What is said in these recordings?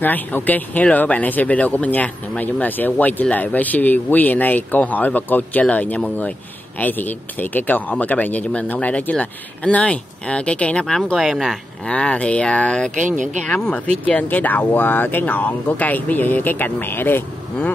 Rồi, ok, hello các bạn đang xem video của mình nha. Ngày mai chúng ta sẽ quay trở lại với series Q&A câu hỏi và câu trả lời nha mọi người. Hay thì thì cái câu hỏi mà các bạn dành cho mình hôm nay đó chính là Anh ơi, à, cái cây nắp ấm của em nè. À, Thì à, cái những cái ấm mà phía trên cái đầu, à, cái ngọn của cây Ví dụ như cái cành mẹ đi ừ.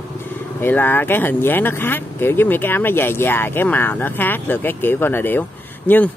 Thì là cái hình dáng nó khác Kiểu giống như cái ấm nó dài dài, cái màu nó khác được cái kiểu con này điểu. Nhưng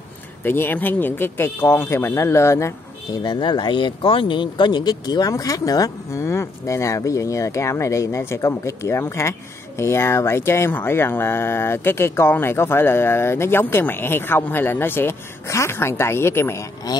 tự nhiên em thấy những cái cây con khi mà nó lên á thì là nó lại có những có những cái kiểu ấm khác nữa ừ. đây nè ví dụ như là cái ấm này đi nó sẽ có một cái kiểu ấm khác thì à, vậy cho em hỏi rằng là cái cây con này có phải là nó giống cây mẹ hay không hay là nó sẽ khác hoàn toàn với cây mẹ à,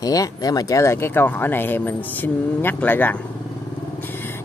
thì á, để mà trả lời cái câu hỏi này thì mình xin nhắc lại rằng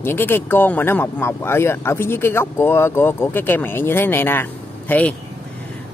những cái cây con mà nó mọc mọc ở ở phía dưới cái gốc của của của cái cây mẹ như thế này nè thì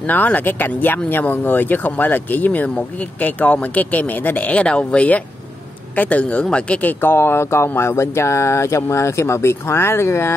nó là cái cành dâm nha mọi người chứ không phải là kiểu giống như một cái cây con mà cái cây mẹ nó đẻ ở đâu. Vì á cái từ ngữ mà cái cây con con mà bên cho trong ờ, khi mà việt hóa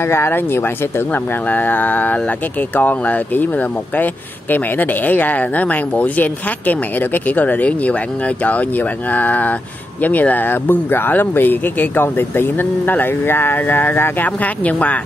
ra đó nhiều bạn sẽ tưởng lầm rằng là là cái cây con là kiểu như là một cái cây mẹ nó đẻ ra nó mang bộ gen khác cây mẹ được cái kiểu con là điểu nhiều bạn ờ, chợ nhiều bạn ờ, giống như là bưng rỡ lắm vì cái cây con thì tự nhiên nó, nó lại ra ra ra cái ấm khác. Nhưng mà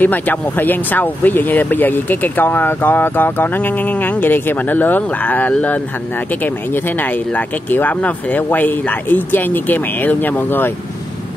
khi mà trồng một thời gian sau ví dụ như bây giờ gì cái cây con ờ, con con con nó ngắn ngắn ngắn vậy đi khi mà nó lớn lại lên thành ờ, cái cây mẹ như thế này là cái kiểu ấm nó sẽ quay lại y chang như cây mẹ luôn nha mọi người.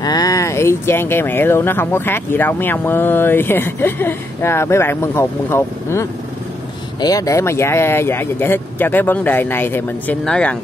À, y chang cây mẹ luôn nó không có khác gì đâu mấy ông ơi. À, mấy bạn mừng hụt mừng hụt. Ừ. để để mà giải, giải giải thích cho cái vấn đề này thì mình xin nói rằng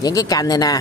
những cái cành này nè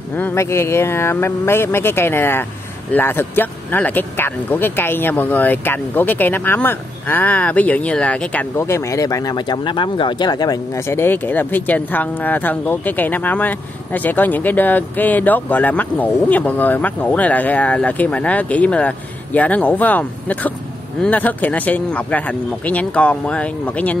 ừ, mấy cái mấy mấy mấy cái cây này nè là thực chất nó là cái cành của cái cây nha mọi người cành của cái cây nắp ấm á. À, ví dụ như là cái cành của cái mẹ đây bạn nào mà trồng nắp ấm rồi chắc là các bạn sẽ để ý kỹ là phía trên thân à, thân của cái cây nắp ấm á nó sẽ có những cái đơ, cái đốt gọi là mắt ngủ nha mọi người. Mắt ngủ này là à, là khi mà nó kiểu như là giờ nó ngủ phải không? Nó thức nó thức thì nó sẽ mọc ra thành một cái nhánh con một cái nhánh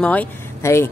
mới. Thì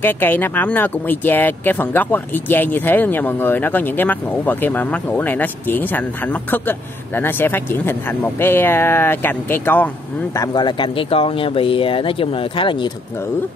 cái cây nắp ấm nó cũng y chang cái phần gốc á y chang như thế luôn nha mọi người. Nó có những cái mắt ngủ và khi mà mắt ngủ này nó chuyển thành thành mắt khức á là nó sẽ phát triển hình thành một cái à, cành cây con. Ừ, tạm gọi là cành cây con nha vì à, nói chung là khá là nhiều thuật ngữ.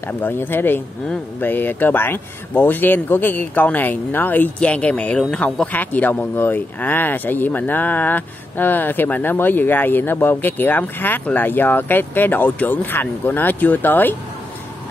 Tạm gọi như thế đi. Ừ, về cơ bản bộ gen của cái cây con này nó y chang cây mẹ luôn nó không có khác gì đâu mọi người. À sẽ dĩ mà nó, nó khi mà nó mới vừa ra gì nó bơm cái kiểu ấm khác là do cái cái độ trưởng thành của nó chưa tới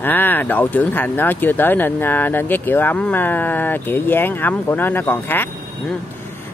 à, độ trưởng thành nó chưa tới nên à, nên cái kiểu ấm à, kiểu dáng ấm của nó nó còn khác ừ.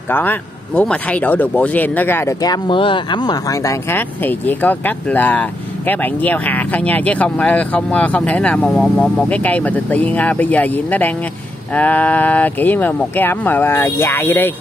còn á muốn mà thay đổi được bộ gen nó ra được cái ấm mưa ấm mà hoàn toàn khác thì chỉ có cách là các bạn gieo hạt thôi nha chứ không à, không không thể nào một một một, một cái cây mà tự, tự nhiên bây giờ gì nó đang à, kiểu như một cái ấm mà dài vậy đi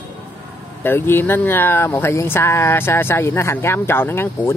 tự nhiên nó ờ, một thời gian xa xa xa gì nó thành cái ấm tròn nó ngắn cuộn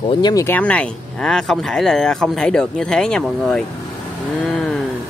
của giống như cái ấm này. À, không thể là không thể được như thế nha mọi người. Uhm.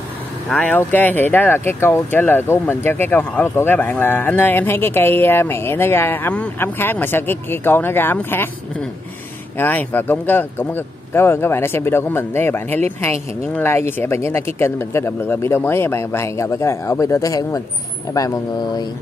Rồi ok thì đó là cái câu trả lời của mình cho cái câu hỏi của các bạn là anh ơi em thấy cái cây ờ, mẹ nó ra ấm ấm khác mà sao cái cây con nó ra ấm khác? Rồi và cũng có cũng cảm ơn các bạn đã xem video của mình. Nếu bạn thấy clip hay hãy nhấn like chia sẻ và nhấn đăng ký kênh mình có động lực làm video mới nha bạn. Và hẹn gặp lại các bạn ở video tiếp theo của mình. Bye bye mọi người.